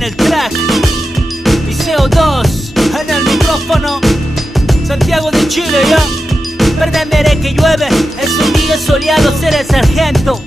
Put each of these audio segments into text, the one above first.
en el track. Liceo 2 en el micrófono. Santiago de Chile, ya. Pretenderé que llueve, es un día soleado ser el sargento.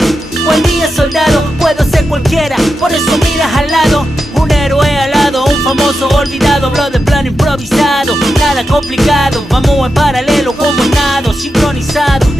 Buen día soldado, puedo ser cualquiera, por eso miras al lado. Un héroe al lado, un famoso olvidado, bro de plan improvisado, nada complicado, vamos en paralelo como nado.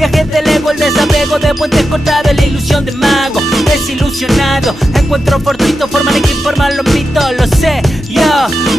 Viaje del ego, el desapego de puentes cortados, la ilusión de mago, desilusionado. Encuentro fortuito, forman equipo, forman los mitos, lo sé. Yo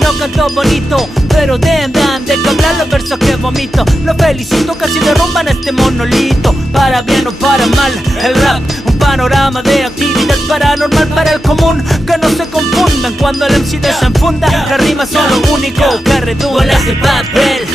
no canto bonito, pero den, dan de que hablar los versos que vomito. Lo felicito, casi derrumban este monolito. Para bien o para mal, el rap, un panorama de actividad paranormal para el común. Que no se confundan cuando el MC desenfunda. Las rimas son lo único que redunda. Bolas de papel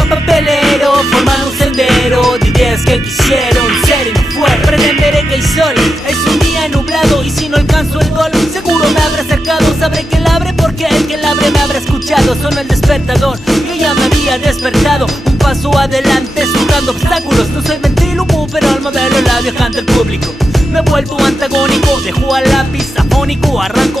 papelero, forman un sendero de ideas que quisieron ser y no. Pretenderé que hay sol, es un día nublado y si no alcanzo el gol, seguro me habrá acercado. Sabré que abre porque el que abre me habrá escuchado. Son el despertador, yo ya me había despertado. Un paso adelante, surcando obstáculos. No soy ventríloco, pero al modelo la viajante el público. Me vuelvo antagónico, dejo al lápiz afónico, arranco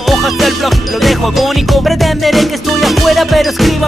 hojas del blog, lo dejo agónico. Pretenderé que estoy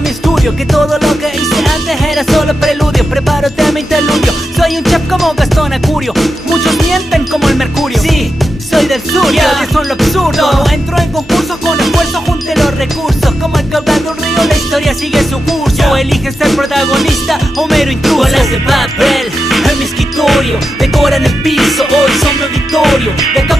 a mi estudio. Que todo lo que hice antes era solo preludio. Preparo tema interludio. Soy un chef como Gastón Acurio. Muchos mienten como el mercurio. Sí, soy del sur, yeah. son lo absurdo. No entro en concurso con esfuerzo, junte los recursos. Como el caudal de un río, la historia sigue su curso. Eliges ser protagonista o mero intruso. Bolas de papel en mi escritorio, decoran el piso, hoy son mi auditorio. De acá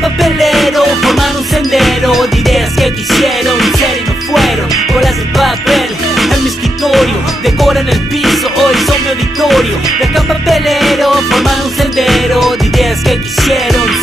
papelero, forman un sendero de ideas que quisiera decoran el piso, hoy son mi auditorio. Descampan pelero, forman un sendero de ideas que quisieron